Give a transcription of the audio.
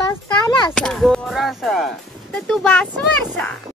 Tabaskalasa. Gorasa. Tatubaswarsa.